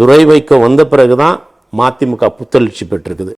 துரை வைக்க வந்த பிறகு தான் மதிமுக புத்தெழுச்சி பெற்றிருக்குது.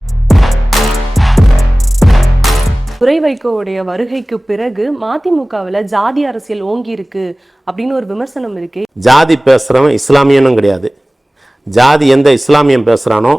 துரை வைகோவுடைய வருகைக்கு பிறகு மதிமுகவுல ஜாதி அரசியல் ஓங்கி இருக்கு அப்படின்னு ஒரு விமர்சனம் இருக்கே. ஜாதி பேசுகிறவன் இஸ்லாமியனும் கிடையாது. ஜாதி எந்த இஸ்லாமியன் பேசுகிறானோ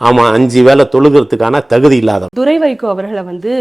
அவன் அஞ்சு வேளை தொழுகிறதுக்கான தகுதி இல்லாதவன். துரை வைகோ அவர்களை வந்து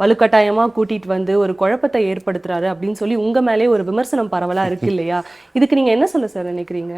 வலுக்கட்டாயமா கூட்டிட்டு வந்து ஒரு குழப்பத்தை ஏற்படுத்துறாரு அப்படின்னு சொல்லி உங்க மேலே ஒரு விமர்சனம் பரவலா இருக்கு இல்லையா? இதுக்கு நீங்க என்ன சொல்ல சார் நினைக்கிறீங்க?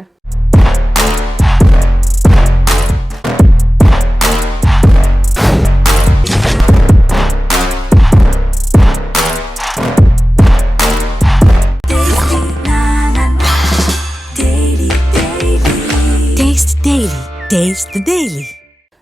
Taste the Daily.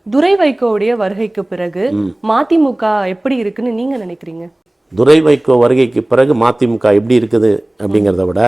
துரை வைகோவுடைய வருகைக்கு பிறகு மதிமுக எப்படி இருக்குன்னு நீங்க நினைக்கிறீங்க? துரை வைகோ வருகைக்கு பிறகு மதிமுக எப்படி இருக்குது அப்படிங்கிறத விட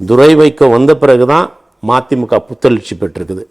துரை வைகோ வந்த பிறகு தான் மதிமுக புத்தெழுச்சி பெற்றிருக்குது.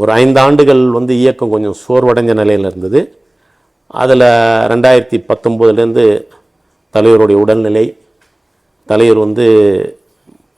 ஒரு ஐந்து ஆண்டுகள் வந்து இயக்கம் கொஞ்சம் சோர்வடைஞ்ச நிலையில் இருந்தது. அதில் ரெண்டாயிரத்தி பத்தொம்போதுலேருந்து தலைவருடைய உடல்நிலை தலைவர் வந்து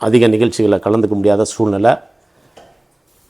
அதிக நிகழ்ச்சிகளில் கலந்துக்க முடியாத சூழ்நிலை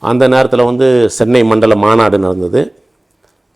அந்த நேரத்தில் வந்து சென்னை மண்டல மாநாடு நடந்தது.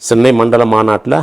சென்னை மண்டல மாநாட்டில்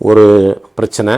ஒரு பிரச்சனை.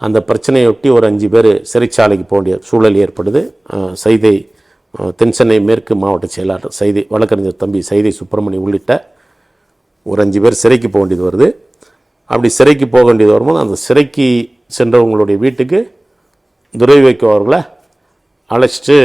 அந்த பிரச்சனையொட்டி ஒரு அஞ்சு பேர் சிறைச்சாலைக்கு போக வேண்டிய சூழல் ஏற்படுது. சைதை தென் சென்னை மேற்கு மாவட்ட செயலாளர் சைதை வழக்கறிஞர் தம்பி சைதை சுப்பிரமணி உள்ளிட்ட ஒரு அஞ்சு பேர் சிறைக்கு போக வேண்டியது வருது. அப்படி சிறைக்கு போக வேண்டியது வரும்போது அந்த சிறைக்கு சென்றவங்களுடைய வீட்டுக்கு துரை வைக்கோ அவர்களை அழைச்சிட்டு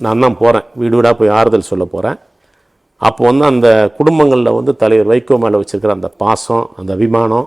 நான் தான் போகிறேன் வீடு வீடாக போய் ஆறுதல் சொல்ல போகிறேன் அப்போ வந்து அந்த குடும்பங்களில் வந்து தலைவர் வைகோ மேலே வச்சுருக்கிற அந்த பாசம் அந்த அபிமானம்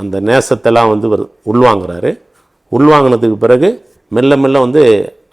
அந்த நேசத்தெல்லாம் வந்து இவர் உள்வாங்குறாரு. உள்வாங்கினதுக்கு பிறகு மெல்ல மெல்ல வந்து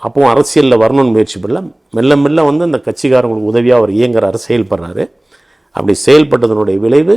அப்பவும் அரசியலில் வரணும்னு முயற்சி பண்ணல. மெல்ல மெல்ல வந்து அந்த கட்சிக்காரங்களுக்கு உதவியாக அவர் இயங்குறாரு செயல்படுறாரு. அப்படி செயல்பட்டதனுடைய விளைவு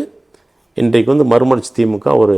இன்றைக்கு வந்து மறுமலர்ச்சி திமுக ஒரு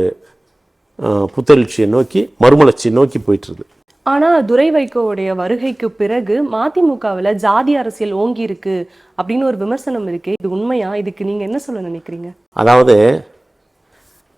புத்தெழுச்சியை நோக்கி மறுமலர்ச்சியை நோக்கி போயிட்டுருது ஆனால் துரை வைகோவுடைய வருகைக்கு பிறகு மதிமுகவில் ஜாதி அரசியல் ஓங்கி இருக்கு அப்படின்னு ஒரு விமர்சனம் இருக்கு இது உண்மையா? இதுக்கு நீங்கள் என்ன சொல்ல நினைக்கிறீங்க? அதாவது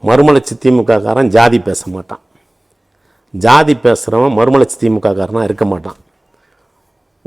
மறுமலர்ச்சி திமுககாரன் ஜாதி பேச மாட்டான். ஜாதி பேசுகிறவன் மறுமலர்ச்சி திமுககாரனாக இருக்க மாட்டான்.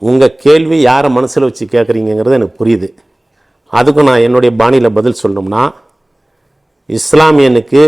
உங்கள் கேள்வி யாரை மனசில் வச்சு கேட்குறீங்கிறது எனக்கு புரியுது. அதுக்கும் நான் என்னுடைய பாணியில் பதில் சொல்லணும்னா இஸ்லாமியனுக்கு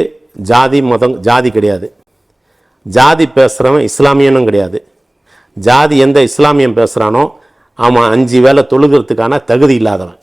ஜாதி மதம் ஜாதி கிடையாது. ஜாதி பேசுகிறவன் இஸ்லாமியனும் கிடையாது. ஜாதி எந்த இஸ்லாமியன் பேசுகிறானோ அவன் அஞ்சு வேளை தொழுகிறதுக்கான தகுதி இல்லாதவன்.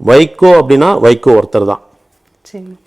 வைகோ அப்படின்னா வைகோ ஒருத்தர் தான்.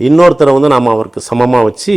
இன்னொருத்தரை வந்து நாம் அவருக்கு சமமாக வச்சு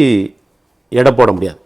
எடை போட முடியாது.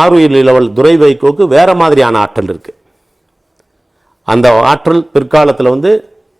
ஆருயிர் லெவல் துரை வைகோக்கு வேறு மாதிரியான ஆற்றல் இருக்குது அந்த ஆற்றல் பிற்காலத்தில் வந்து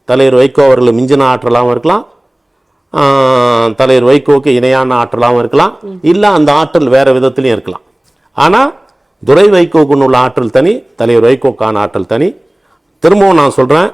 தலைவர் வைகோ அவர்கள் மிஞ்சின ஆற்றலாகவும் இருக்கலாம் தலைவர் வைகோவுக்கு இணையான ஆற்றலாகவும் இருக்கலாம். இல்லை அந்த ஆற்றல் வேறு விதத்துலையும் இருக்கலாம். ஆனால் துரை வைகோவுக்குன்னு உள்ள ஆற்றல் தனி தலைவர் வைகோக்கான ஆற்றல் தனி. திரும்பவும் நான் சொல்கிறேன்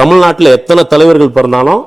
தமிழ்நாட்டில் எத்தனை தலைவர்கள் பிறந்தாலும்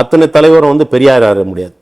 அத்தனை தலைவரும் வந்து பெரியார் ஆயிட முடியாது.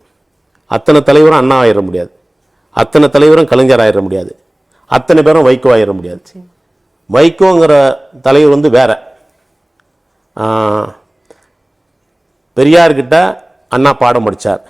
அத்தனை தலைவரும் அண்ணா ஆயிட முடியாது. அத்தனை தலைவரும் கலைஞர் ஆயிட முடியாது. அத்தனை பேரும் வைகோ ஆயிட முடியாது. வைகோங்கிற தலைவர் வந்து வேற. பெரியார்கிட்ட அண்ணா பாடம் படித்தார்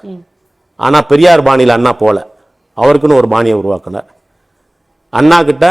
ஆனால் பெரியார் பாணியில் அண்ணா போகல அவருக்குன்னு ஒரு பாணியை உருவாக்கினார் அண்ணா கிட்ட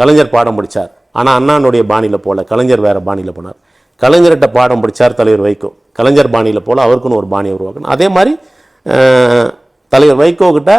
கலைஞர் பாடம் படித்தார் ஆனால் அண்ணானுடைய பாணியில் போகல கலைஞர் வேறு பாணியில் போனார். கலைஞர்கிட்ட பாடம் படித்தார் தலைவர் வைகோ. கலைஞர் பாணியில் போல அவருக்குன்னு ஒரு பாணியை உருவாக்கணும். அதே மாதிரி தலைவர் வைகோ கிட்ட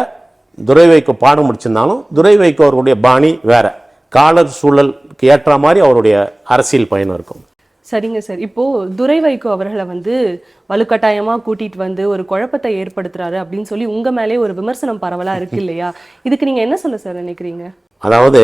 துரை வைகோ பாடம் முடிச்சிருந்தாலும் துரை வைகோ அவர்களுடைய பாணி வேறு. காலர் சூழலுக்கு ஏற்ற மாதிரி அவருடைய அரசியல் பயணம் இருக்கும். சரிங்க சார். இப்போது துரை வைகோ அவர்களை வந்து வலுக்கட்டாயமாக கூட்டிகிட்டு வந்து ஒரு குழப்பத்தை ஏற்படுத்துறாரு அப்படின்னு சொல்லி உங்கள் மேலே ஒரு விமர்சனம் பரவலாக இருக்கு இல்லையா? இதுக்கு நீங்கள் என்ன சொல்ல சார் நினைக்கிறீங்க? அதாவது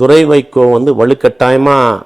துரை வைகோ வந்து வலுக்கட்டாயமாக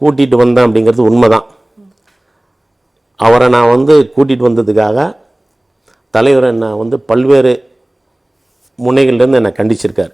கூட்டிகிட்டு வந்தேன் அப்படிங்கிறது உண்மைதான். அவரை நான் வந்து கூட்டிகிட்டு வந்ததுக்காக தலைவர் என்னை வந்து பல்வேறு முனைகள்லேருந்து என்னை கண்டிச்சிருக்கார்.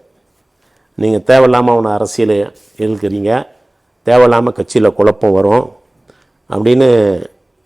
நீங்கள் தேவையில்லாமல் அவனை அரசியல் இழுக்கிறீங்க தேவையில்லாமல் கட்சியில் குழப்பம் வரும் அப்படின்னு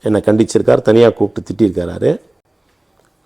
என்னை கண்டிச்சிருக்கார் தனியாக கூப்பிட்டு திட்டியிருக்காரு.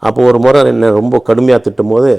அப்போ ஒரு முறை என்னை ரொம்ப கடுமையாக திட்டும் போது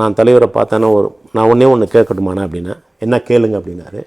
நான் தலைவரை பார்த்தேன்னா ஒரு நான் ஒன்றே ஒன்று கேட்கட்டுமாண்ணா அப்படின்னா என்ன கேளுங்க அப்படின்னாரு.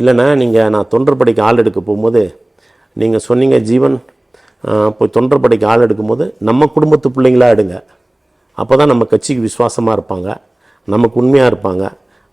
இல்லைண்ணா நீங்கள் நான் தொண்டர்படைக்கு ஆள் எடுக்க போகும்போது நீங்கள் சொன்னீங்க ஜீவன் போய் தொண்டர்படைக்கு ஆள் எடுக்கும்போது நம்ம குடும்பத்து பிள்ளைங்களா எடுங்க. அப்போ தான் நம்ம கட்சிக்கு விசுவாசமாக இருப்பாங்க நமக்கு உண்மையாக இருப்பாங்க.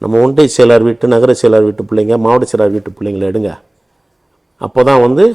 நம்ம ஒன்றிய செயலாளர் வீட்டு நகர செயலாளர் வீட்டு பிள்ளைங்க மாவட்ட செயலாளர் வீட்டு பிள்ளைங்களை எடுங்க. அப்போ தான் வந்து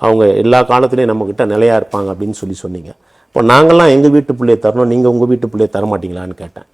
அவங்க எல்லா காலத்துலேயும் நம்மக்கிட்ட நிலையாக இருப்பாங்க அப்படின்னு சொல்லி சொன்னீங்க. இப்போ நாங்கள்லாம் எங்கள் வீட்டு பிள்ளையை தரணும்? நீங்கள் உங்கள் வீட்டு பிள்ளையை தரமாட்டிங்களான்னு கேட்டேன்.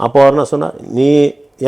அப்போ அவர் என்ன சொன்னார்? நீ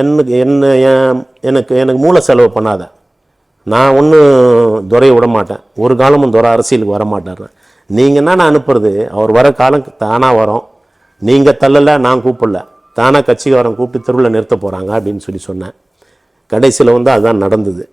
எனக்கு என்ன என் எனக்கு எனக்கு மூல செலவு பண்ணாத. நான் ஒன்றும் துறையை விட மாட்டேன். ஒரு காலமும் துறை அரசியலுக்கு வர மாட்டார் நீங்கள் நான் அனுப்புறது? அவர் வர காலம் தானாக வரும். நீங்கள் தள்ளலை நான் கூப்பிடல. தானாக கட்சிக்காரன் கூப்பிட்டு தெருவில் நிறுத்த போகிறாங்க அப்படின்னு சொல்லி சொன்னேன். கடைசியில் வந்து அதுதான் நடந்தது.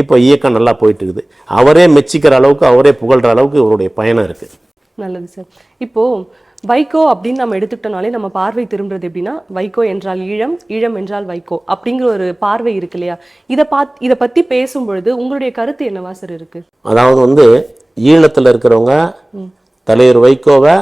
இப்போ இயக்கம் நல்லா போயிட்டு இருக்குது அவரே மெச்சிக்கிற அளவுக்கு அவரே புகழ்கிற அளவுக்கு இவருடைய பயணம் இருக்குது நல்லது சார். இப்போ வைகோ அப்படின்னு நம்ம எடுத்துக்கிட்டோம்னாலே நம்ம பார்வை திரும்புறது எப்படின்னா வைகோ என்றால் ஈழம் ஈழம் என்றால் வைகோ அப்படிங்கிற ஒரு பார்வை இருக்கு இல்லையா? இதை பாத் இதை பத்தி பேசும் பொழுது உங்களுடைய கருத்து என்னவா சார் இருக்கு? அதாவது வந்து ஈழத்தில் இருக்கிறவங்க தலைவர் வைகோவை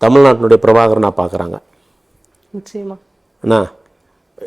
தமிழ்நாட்டினுடைய பிரபாகரனாக பார்க்குறாங்க என்ன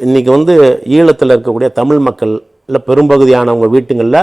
இன்றைக்கி வந்து ஈழத்தில் இருக்கக்கூடிய தமிழ் மக்களில் பெரும்பகுதியானவங்க வீட்டுங்களில்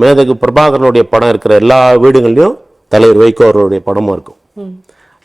மேதகு பிரபாகரனுடைய படம் இருக்கிற எல்லா வீடுகள்லையும் தலைவர் வைகோ அவருடைய படமும் இருக்கும்.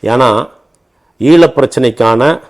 ஏன்னா ஈழப் பிரச்சனைக்கான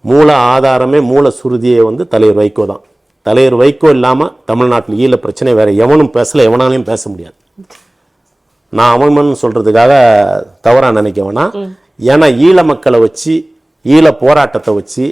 மூல ஆதாரமே மூல சுருதியே வந்து தலைவர் வைகோ தான். தலைவர் வைகோ இல்லாமல் தமிழ்நாட்டில் ஈழ பிரச்சனை வேற எவனும் பேசல எவனாலையும் பேச முடியாது. நான் அவன் சொல்கிறதுக்காக தவறாக நினைக்க வேணாம் ஏன்னா ஈழ மக்களை வச்சு ஈழ போராட்டத்தை வச்சு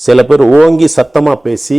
சில பேர் ஓங்கி சத்தமாக பேசி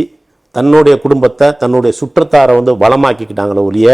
தன்னுடைய குடும்பத்தை தன்னுடைய சுற்றத்தாரை வந்து வளமாக்கிக்கிட்டாங்களே ஒழிய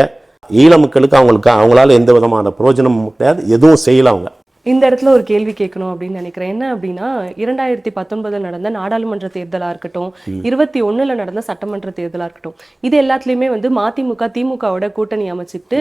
ஈழ மக்களுக்கு அவங்களுக்கு அவங்களால எந்த விதமான பிரயோஜனமும் கிடையாது எதுவும் செய்யல அவங்க. இந்த இடத்துல ஒரு கேள்வி கேட்கணும் அப்படின்னு நினைக்கிறேன். என்ன அப்படின்னா இரண்டாயிரத்தி பத்தொன்பதுல நடந்த நாடாளுமன்ற தேர்தலா இருக்கட்டும் இருபத்தி ஒண்ணுல நடந்த சட்டமன்ற தேர்தலா இருக்கட்டும் இது எல்லாத்துலயுமே வந்து மதிமுக திமுகவோட கூட்டணி அமைச்சுக்கிட்டு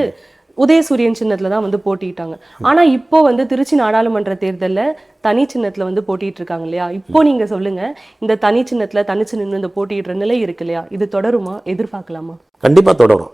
உதயசூரியன் சின்னத்துல தான் வந்து போட்டிட்டாங்க. ஆனா இப்போ வந்து திருச்சி நாடாளுமன்ற தேர்தல்ல தனி சின்னத்துல வந்து போட்டிட்டு இருக்காங்க இல்லையா? இப்போ நீங்க சொல்லுங்க இந்த தனி சின்னத்துல தனிச்சு நின்று இந்த போட்டியிடுற நிலை இருக்கு இல்லையா? இது தொடருமா? எதிர்பார்க்கலாமா? கண்டிப்பாக தொடரும்.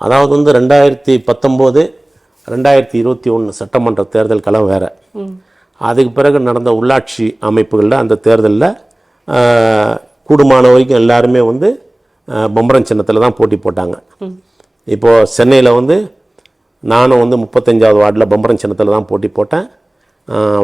அதாவது வந்து ரெண்டாயிரத்தி பத்தொம்போது ரெண்டாயிரத்தி இருபத்தி ஒன்று சட்டமன்ற தேர்தல் களம் வேறு. அதுக்கு பிறகு நடந்த உள்ளாட்சி அமைப்புகளில் அந்த தேர்தலில் கூடுமான வரைக்கும் எல்லாருமே வந்து ஆஹ், பம்பரம் சின்னத்தில் தான் போட்டி போட்டாங்க. இப்போது சென்னையில் வந்து நானும் வந்து முப்பத்தஞ்சாவது வார்டில் பம்பரம் சின்னத்தில் தான் போட்டி போட்டேன்.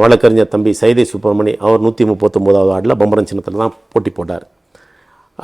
வழக்கறிஞர் தம்பி சைதை சுப்பிரமணி அவர் நூற்றி முப்பத்தொம்போதாவது வார்டில் பம்பரம் சின்னத்தில் தான் போட்டி போட்டார்.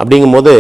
அப்படிங்கும்போது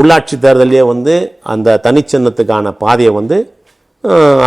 உள்ளாட்சி தேர்தலே வந்து அந்த தனிச்சின்னத்துக்கான பாதையை வந்து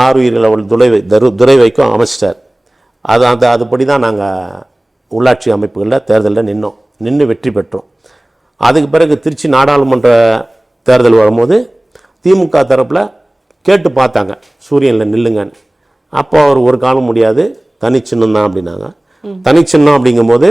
ஆறு உயிர்கள் அவள் துறை தரு துறை வைக்கும் அமைச்சிட்டார். அது அந்த அதுபடி தான் நாங்கள் உள்ளாட்சி அமைப்புகளில் தேர்தலில் நின்னோம். நின்று வெற்றி பெற்றோம். அதுக்கு பிறகு திருச்சி நாடாளுமன்ற தேர்தல் வரும்போது திமுக தரப்பில் கேட்டு பார்த்தாங்க. சூரியனில் நில்லுங்கன்னு. அப்போ அவர் ஒரு காலம் முடியாது. தனிச்சின்னம் தான் அப்படின்னாங்க. தனிச்சின்னம் அப்படிங்கும்போது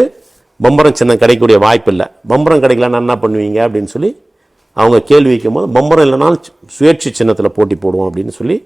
பம்பரம் சின்னம் கிடைக்கக்கூடிய வாய்ப்பு இல்லை. பம்பரம் கிடைக்கலன்னா என்ன பண்ணுவீங்க அப்படின்னு சொல்லி அவங்க கேள்வி வைக்கும்போது பம்பரம் இல்லைனாலும் சுயேட்சை சின்னத்தில் போட்டி போடுவோம் அப்படின்னு சொல்லி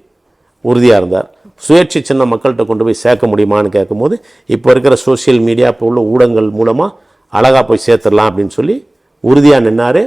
உறுதியாக இருந்தார். சுயேட்சை சின்ன மக்கள்கிட்ட கொண்டு போய் சேர்க்க முடியுமான்னு கேட்கும்போது இப்போ இருக்கிற சோஷியல் மீடியா இப்போ உள்ள ஊடகங்கள் மூலமாக அழகாக போய் சேர்த்துடலாம் அப்படின்னு சொல்லி உறுதியாக நின்னார்.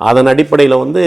அதன் அடிப்படையில் வந்து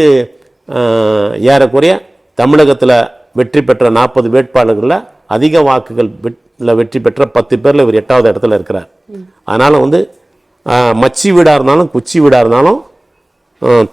ஏறக்குறைய தமிழகத்தில் வெற்றி பெற்ற நாற்பது வேட்பாளர்களில் அதிக வாக்குகள் வெற்றி பெற்ற பத்து பேரில் இவர் எட்டாவது இடத்துல இருக்கிறார். அதனால் வந்து மச்சி வீடாக இருந்தாலும் குச்சி வீடாக இருந்தாலும்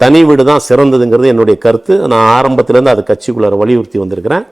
தனி வீடு தான் சிறந்ததுங்கிறது என்னுடைய கருத்து. நான் ஆரம்பத்திலேருந்து அது கட்சிக்குள்ளார வலியுறுத்தி வந்திருக்கிறேன்.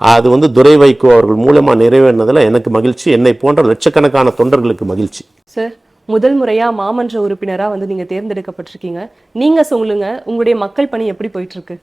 அது வந்து துரை வைகோ அவர்கள் மூலமாக நிறைவேறினதில் எனக்கு மகிழ்ச்சி. என்னை போன்ற லட்சக்கணக்கான தொண்டர்களுக்கு மகிழ்ச்சி. சார் முதல் முறையாக மாமன்ற உறுப்பினராக வந்து நீங்கள் தேர்ந்தெடுக்கப்பட்டிருக்கீங்க. நீங்கள் சொல்லுங்கள் உங்களுடைய மக்கள் பணி எப்படி போயிட்டுருக்கு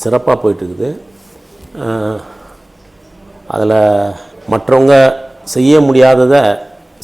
சிறப்பாக போயிட்டு இருக்குது அதில் மற்றவங்க செய்ய முடியாததை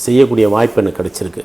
செய்யக்கூடிய வாய்ப்பு எனக்கு கிடைச்சிருக்கு.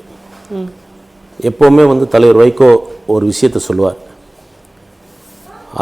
எப்போவுமே வந்து தலைவர் வைகோ ஒரு விஷயத்தை சொல்லுவார்.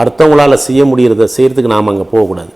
அடுத்தவங்களால செய்ய முடியறத செய்கிறதுக்கு நாம் அங்கே போகக்கூடாது.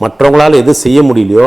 மற்றவங்களால எது செய்ய முடியலையோ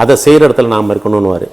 அதை செய்கிற இடத்துல நாம் இருக்கணும்னுவார்.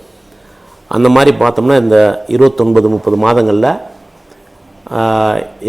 அந்த மாதிரி பார்த்தோம்னா இந்த இருபத்தொன்பது முப்பது மாதங்களில்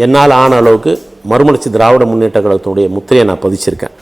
என்னால் ஆன அளவுக்கு மறுமலர்ச்சி திராவிட முன்னேற்ற கழகத்தினுடைய முத்திரையை நான் பதிச்சிருக்கேன்.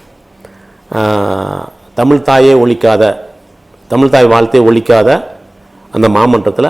தமிழ் தாயே ஒழிக்காத தமிழ் தாய் வாழ்த்தையே ஒழிக்காத அந்த மாமன்றத்தில்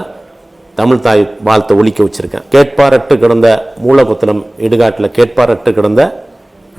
தமிழ் தாய் வாழ்த்தை ஒழிக்க வச்சுருக்கேன். கேட்பாரட்டு கிடந்த மூலகுத்தனம் இடுகாட்டில் கேட்பாரட்டு கிடந்த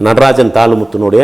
நடராஜன் தாலுமுத்தினுடைய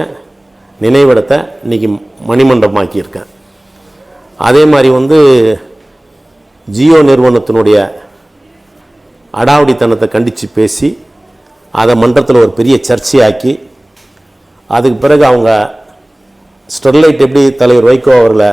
நினைவிடத்தை இன்னைக்கு மணிமண்டபமாக்கியிருக்கேன். அதே மாதிரி வந்து ஜியோ நிறுவனத்தினுடைய அடாவடித்தனத்தை கண்டித்து பேசி அதை மன்றத்தில் ஒரு பெரிய சர்ச்சையாக்கி அதுக்கு பிறகு அவங்க ஸ்டெர்லைட் எப்படி தலைவர் வைகோ அவர்களை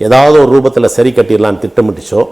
ஏதாவது ஒரு ரூபத்தில் சரி கட்டிடலான்னு திட்டமிட்டுச்சோ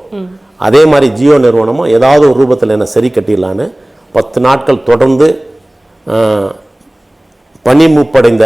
அதே மாதிரி ஜியோ நிறுவனமும் ஏதாவது ஒரு ரூபத்தில் என்ன சரி கட்டிடலான்னு பத்து நாட்கள் தொடர்ந்து பணி மூப்படைந்த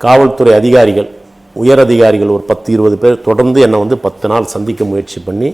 காவல்துறை அதிகாரிகள் உயர் அதிகாரிகள் ஒரு பத்து இருபது பேர் தொடர்ந்து என்னை வந்து பத்து நாள் சந்திக்க முயற்சி பண்ணி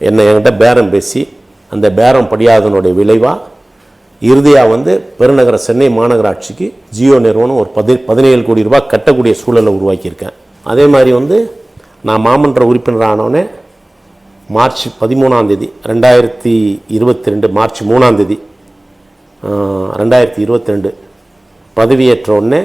என்னை என்கிட்ட பேரம் பேசி அந்த பேரம் படியாதனுடைய விளைவாக இறுதியாக வந்து பெருநகர சென்னை மாநகராட்சிக்கு ஜியோ நிறுவனம் ஒரு பதி பதினேழு கோடி ரூபாய் கட்டக்கூடிய சூழலை உருவாக்கியிருக்கேன். அதே மாதிரி வந்து நான் மாமன்ற உறுப்பினர் ஆனோடனே மார்ச் பதிமூணாந்தேதி ரெண்டாயிரத்தி இருபத்தி ரெண்டு மார்ச் மூணாந்தேதி ரெண்டாயிரத்தி இருபத்தி ரெண்டு பதவியேற்ற உடனே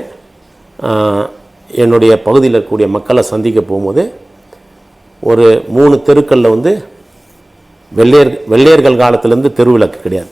என்னுடைய பகுதியில் இருக்கக்கூடிய மக்களை சந்திக்க போகும்போது ஒரு மூணு தெருக்களில் வந்து வெள்ளையர் வெள்ளையர்கள் காலத்துலேருந்து தெருவிளக்கு கிடையாது.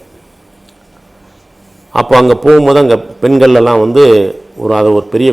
அப்போ அங்கே போகும்போது அங்கே பெண்கள் எல்லாம் வந்து ஒரு அதை ஒரு பெரிய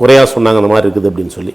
குறையாக சொன்னாங்க அந்த மாதிரி இருக்குது அப்படின்னு சொல்லி.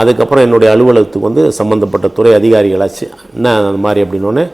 அதுக்கப்புறம் என்னுடைய அலுவலகத்துக்கு வந்து சம்மந்தப்பட்ட துறை அதிகாரிகளாச்சு என்ன அந்த மாதிரி அப்படின்னோடனே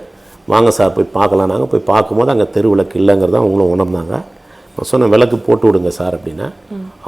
வாங்க சார் போய் பார்க்கலாம். நாங்கள் போய் பார்க்கும்போது அங்கே தெருவிளக்கு இல்லைங்கிறத அவங்களும் உணர்ந்தாங்க. நான் சொன்னேன் விளக்கு போட்டு விடுங்க சார் அப்படின்னா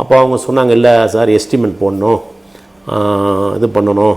அப்போ அவங்க சொன்னாங்க இல்லை சார் எஸ்டிமேட் போடணும் இது பண்ணணும்.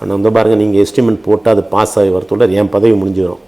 ஆனால் வந்து பாருங்கள் நீங்கள் எஸ்டிமேட் போட்டு அது பாஸ் ஆகி வரத்துள்ள என் பதவி முடிஞ்சிடும்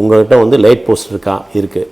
உங்கள்கிட்ட வந்து லைட் போஸ்ட் இருக்கா? இருக்குது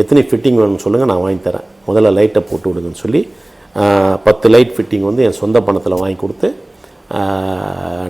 எத்தனை ஃபிட்டிங் வேணும்னு சொல்லுங்கள் நான் வாங்கி தரேன். முதல்ல லைட்டை போட்டு விடுங்கன்னு சொல்லி பத்து லைட் ஃபிட்டிங் வந்து என் சொந்த பணத்தில் வாங்கி கொடுத்து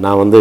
நான் வந்து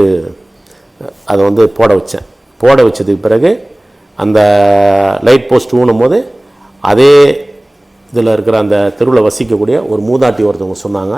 அதை வந்து போட வச்சேன். போட வச்சதுக்கு பிறகு அந்த லைட் போஸ்ட் ஊனும் போது அதே இதில் இருக்கிற அந்த தெருவில் வசிக்கக்கூடிய ஒரு மூதாட்டி ஒருத்தவங்க சொன்னாங்க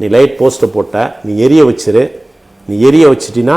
நீ லைட் போஸ்ட்டை போட்ட நீ எரிய வச்சிரு நீ எரிய வச்சிட்டின்னா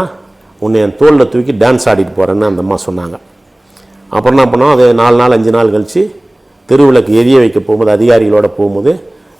உன்னை என் தோளில் தூக்கி டான்ஸ் ஆடிட்டு போகிறேன்னு அந்த அம்மா சொன்னாங்க. அப்புறம் என்ன பண்ணோம்? அது நாலு நாள் அஞ்சு நாள் கழித்து தெருவிளக்கு எரிய வைக்க போகும்போது அதிகாரிகளோட போகும்போது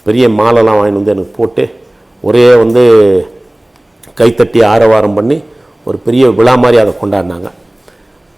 பெரிய மாலைலாம் வாங்கிட்டு வந்து எனக்கு போட்டு ஒரே வந்து கைத்தட்டி ஆரவாரம் பண்ணி ஒரு பெரிய விழா மாதிரி அதை கொண்டாடினாங்க.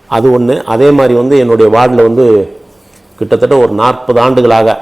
அது ஒன்று அதே மாதிரி வந்து என்னுடைய வார்டில் வந்து கிட்டத்தட்ட ஒரு நாற்பது ஆண்டுகளாக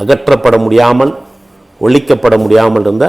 அகற்றப்பட முடியாமல் ஒழிக்கப்பட முடியாமல் இருந்த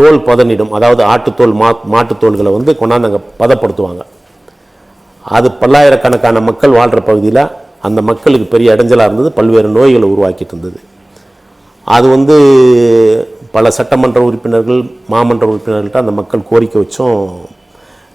தோல் பதனிடும் அதாவது ஆட்டுத்தோல் மா மாட்டுத்தோல்களை வந்து கொண்டாந்து அங்கே பதப்படுத்துவாங்க. அது பல்லாயிரக்கணக்கான மக்கள் வாழ்கிற பகுதியில் அந்த மக்களுக்கு பெரிய இடைஞ்சலாக இருந்தது பல்வேறு நோய்களை உருவாக்கிட்டு இருந்தது. அது வந்து பல சட்டமன்ற உறுப்பினர்கள் மாமன்ற உறுப்பினர்கள்ட்ட அந்த மக்கள் கோரிக்கை வச்சும்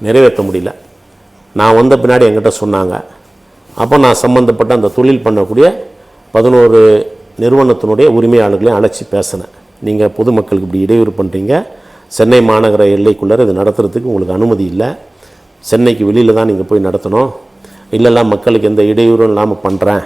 நிறைவேற்ற முடியல. நான் வந்த பின்னாடி என்கிட்ட சொன்னாங்க. அப்போ நான் சம்மந்தப்பட்ட அந்த தொழில் பண்ணக்கூடிய பதினோரு நிறுவனத்தினுடைய உரிமையாளர்களையும் அழைச்சி பேசினேன். நீங்கள் பொதுமக்களுக்கு இப்படி இடையூறு பண்ணுறீங்க சென்னை மாநகர எல்லைக்குள்ளே இது நடத்துறதுக்கு உங்களுக்கு அனுமதி இல்லை. சென்னைக்கு வெளியில் தான் நீங்கள் போய் நடத்தணும். இல்லைலாம் மக்களுக்கு எந்த இடையூறும் இல்லாமல் பண்ணுறேன்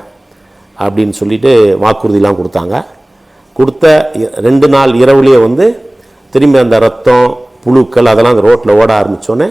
அப்படின்னு சொல்லிட்டு வாக்குறுதிலாம் கொடுத்தாங்க. கொடுத்த ரெண்டு நாள் இரவுலேயே வந்து திரும்பி அந்த ரத்தம் புழுக்கள் அதெல்லாம் அந்த ரோட்டில் ஓட ஆரம்பித்தோன்னே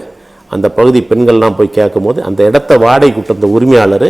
அந்த பகுதி பெண்கள்லாம் போய் கேட்கும்போது அந்த இடத்த வாடகை கொடுத்த உரிமையாளர்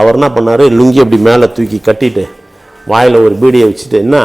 அவர் என்ன பண்ணார் லுங்கி அப்படி மேலே தூக்கி கட்டிட்டு வாயில் ஒரு பீடியை வச்சுட்டு என்ன?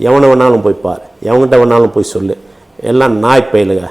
எவனை வேணாலும் போய் பார். எவன்கிட்ட வேணாலும் போய் சொல்லு. எல்லாம் நாய் பயிலுங்க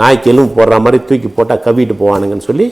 நாய்க்கு எலும்பு போடுற மாதிரி தூக்கி போட்டால் கவிட்டு போவானுங்கன்னு சொல்லி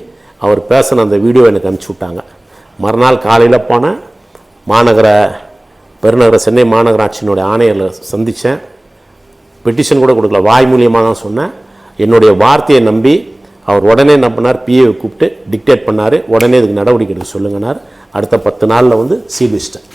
அவர் பேசின அந்த வீடியோ எனக்கு அனுப்பிச்சி விட்டாங்க. மறுநாள் காலையில் போனேன். மாநகர பெருநகர சென்னை மாநகராட்சியினுடைய ஆணையரை சந்தித்தேன் பெட்டிஷன் கூட கொடுக்கல. வாய் மூலியமாக தான் சொன்னேன். என்னுடைய வார்த்தையை நம்பி அவர் உடனே என்ன பண்ணார்? பிஏவை கூப்பிட்டு டிக்டேட் பண்ணார். உடனே இதுக்கு நடவடிக்கை எடுக்க சொல்லுங்கன்னார். அடுத்த பத்து நாளில் வந்து சீல் வச்சிட்டேன்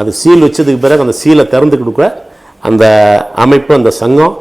அது சீல் வச்சதுக்கு பிறகு அந்த சீலை திறந்து கொடுக்க அந்த அமைப்பு அந்த சங்கம்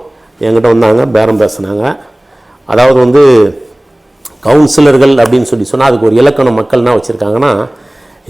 என்கிட்ட வந்தாங்க பேரம் பேசினாங்க. அதாவது வந்து கவுன்சிலர்கள் அப்படின்னு சொல்லி சொன்னால் அதுக்கு ஒரு இலக்கணம் மக்கள்னால் வச்சுருக்காங்கன்னா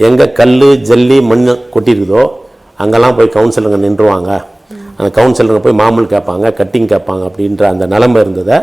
எங்கே கல் ஜல்லி மண் கொட்டியிருக்குதோ அங்கெல்லாம் போய் கவுன்சிலருங்க நின்றுவாங்க. அந்த கவுன்சிலருங்க போய் மாமூல் கேட்பாங்க கட்டிங் கேட்பாங்க அப்படின்ற அந்த நிலமை இருந்ததை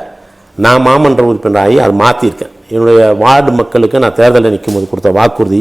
நான் மாமன்ற உறுப்பினர் ஆகி அதை மாற்றிருக்கேன் என்னுடைய வார்டு மக்களுக்கு நான் தேர்தலில் நிற்கும் போது கொடுத்த வாக்குறுதி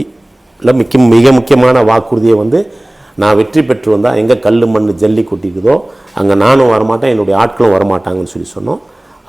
இல்லை மிக்க மிக முக்கியமான வாக்குறுதியை வந்து நான் வெற்றி பெற்று வந்தால் எங்கே கல் மண் ஜல்லி கொட்டிக்குதோ அங்கே நானும் வரமாட்டேன் என்னுடைய ஆட்களும் வரமாட்டாங்கன்னு சொல்லி சொன்னோம்.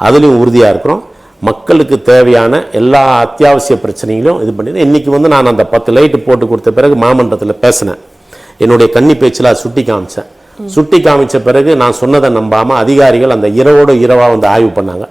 அதுலேயும் உறுதியாக இருக்கிறோம். மக்களுக்கு தேவையான எல்லா அத்தியாவசிய பிரச்சனைகளையும் இது பண்ணி இன்றைக்கி வந்து நான் அந்த பத்து லைட்டு போட்டு கொடுத்த பிறகு மாமன்றத்தில் பேசினேன். என்னுடைய கன்னி பேச்சில் அதை சுட்டி காமிச்சேன். சுட்டி காமிச்ச பிறகு நான் சொன்னதை நம்பாமல் அதிகாரிகள் அந்த இரவோடு இரவாக வந்து ஆய்வு பண்ணாங்க.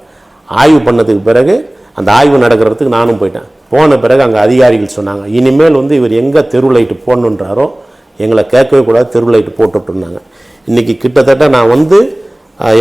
ஆய்வு பண்ணதுக்கு பிறகு அந்த ஆய்வு நடக்கிறதுக்கு நானும் போயிட்டேன். போன பிறகு அங்கே அதிகாரிகள் சொன்னாங்க இனிமேல் வந்து இவர் எங்கே தெரு லைட்டு போடணுன்றாரோ எங்களை கேட்கவே கூடாது தெருவு லைட்டு போட்டுட்ருந்தாங்க இன்றைக்கி கிட்டத்தட்ட நான் வந்து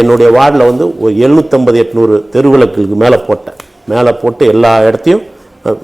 என்னுடைய வார்டில் வந்து ஒரு எழுநூற்றம்பது எட்நூறு தெருவிளக்குகளுக்கு மேலே போட்டேன். மேலே போட்டு எல்லா இடத்தையும்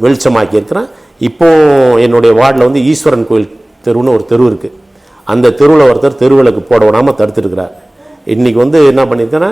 வெளிச்சமாக்கியிருக்கிறேன். இப்போது என்னுடைய வார்டில் வந்து ஈஸ்வரன் கோயில் தெருவுன்னு ஒரு தெரு இருக்குது அந்த தெருவில் ஒருத்தர் தெருவிளக்கு போட விடாமல் தடுத்துருக்கிறார் இன்றைக்கி வந்து என்ன பண்ணியிருக்கேன்னா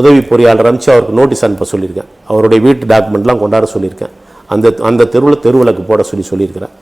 உதவி பொறியாளர் அனுப்பிச்சு அவருக்கு நோட்டீஸ் அனுப்ப சொல்லியிருக்கேன். அவருடைய வீட்டு டாக்குமெண்ட்லாம் கொண்டாட சொல்லியிருக்கேன். அந்த அந்த தெருவில் தெருவிளக்கு போட சொல்லி சொல்லியிருக்கிறேன்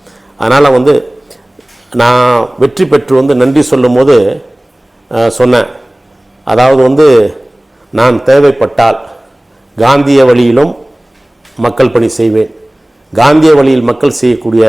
அதனால் வந்து நான் வெற்றி பெற்று வந்து நன்றி சொல்லும்போது சொன்னேன். அதாவது வந்து நான் தேவைப்பட்டால் காந்திய வழியிலும் மக்கள் பணி செய்வேன். காந்திய வழியில் மக்கள் செய்யக்கூடிய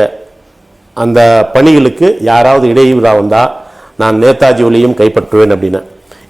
அந்த பணிகளுக்கு யாராவது இடையூறாக வந்தால் நான் நேதாஜி வழியும் கைப்பற்றுவேன் அப்படின்னு.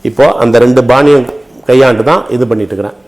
இப்போது அந்த ரெண்டு பாணியம் கையாண்டு தான் இது பண்ணிட்டுருக்கிறேன்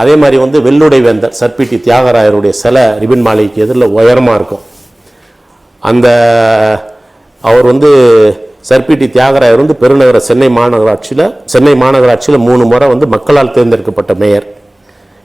அதே மாதிரி வந்து வெள்ளுடை வேந்தர் சர்பிடி தியாகராயருடைய சிலை ரிபின் மாளிகைக்கு எதிரில் உயரமாக இருக்கும். அந்த அவர் வந்து சர்பிடி தியாகராயர் வந்து பெருநகர சென்னை மாநகராட்சியில் சென்னை மாநகராட்சியில் மூணு முறை வந்து மக்களால் தேர்ந்தெடுக்கப்பட்ட மேயர்.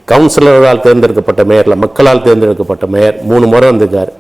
கவுன்சிலர்களால் தேர்ந்தெடுக்கப்பட்ட மேயரில் மக்களால் தேர்ந்தெடுக்கப்பட்ட மேயர் மூணு முறை வந்திருக்கார்.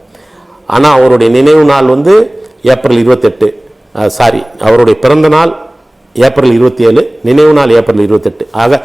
ஆனால் அவருடைய நினைவு நாள் வந்து ஏப்ரல் இருபத்தெட்டு. சாரி அவருடைய பிறந்த நாள் ஏப்ரல் இருபத்தி ஏழு நினைவு நாள் ஏப்ரல் இருபத்தெட்டு. ஆக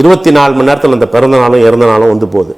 இருபத்தி நாலு மணி நேரத்தில் அந்த பிறந்த நாளும் இறந்த நாளும் வந்து போகுது.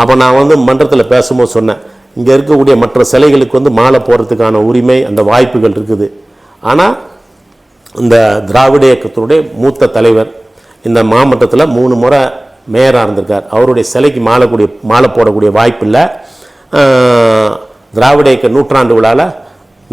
அப்போ நான் வந்து மன்றத்தில் பேசும்போது சொன்னேன் இங்கே இருக்கக்கூடிய மற்ற சிலைகளுக்கு வந்து மாலை போடுறதுக்கான உரிமை அந்த வாய்ப்புகள் இருக்குது. ஆனால் இந்த திராவிட இயக்கத்தினுடைய மூத்த தலைவர் இந்த மாவட்டத்தில் மூணு முறை மேயராக இருந்திருக்கார். அவருடைய சிலைக்கு மாலை கூடிய மாலை போடக்கூடிய வாய்ப்பு இல்லை திராவிட இயக்க நூற்றாண்டு விழாவில்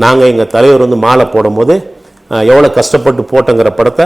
நாங்கள் எங்கள் தலைவர் வந்து மாலை போடும்போது எவ்வளோ கஷ்டப்பட்டு போட்டோங்கிற படத்தை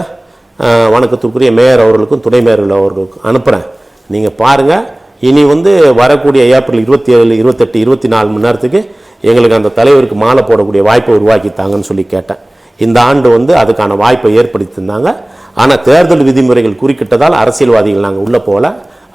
வணக்கத்துக்குரிய மேயர் அவர்களுக்கும் துணை மேயர்கள் அவர்களுக்கும் அனுப்புகிறேன் நீங்கள் பாருங்கள் இனி வந்து வரக்கூடிய ஏப்ரல் இருபத்தி ஏழு இருபத்தெட்டு இருபத்தி நாலு மணி நேரத்துக்கு எங்களுக்கு அந்த தலைவருக்கு மாலை போடக்கூடிய வாய்ப்பை உருவாக்கித்தாங்கன்னு சொல்லி கேட்டேன். இந்த ஆண்டு வந்து அதுக்கான வாய்ப்பை ஏற்படுத்தி தந்தாங்க ஆனால் தேர்தல் விதிமுறைகள் குறுக்கிட்டதால் அரசியல்வாதிகள் நாங்கள் உள்ளே போகல.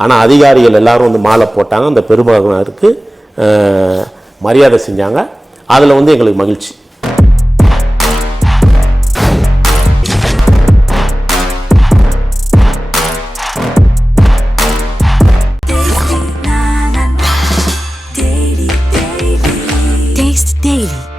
ஆனால் அதிகாரிகள் எல்லாரும் வந்து மாலை போட்டாங்க. அந்த பெருமகனருக்கு மரியாதை செஞ்சாங்க. அதில் வந்து எங்களுக்கு மகிழ்ச்சி.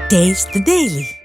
Taste the Daily.